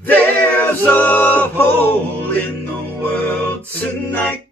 There's a hole in the world tonight.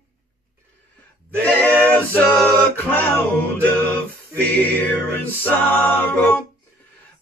There's a cloud of fear and sorrow.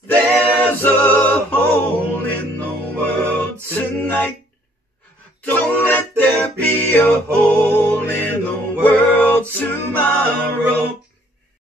There's a hole in the world tonight. Don't let there be a hole.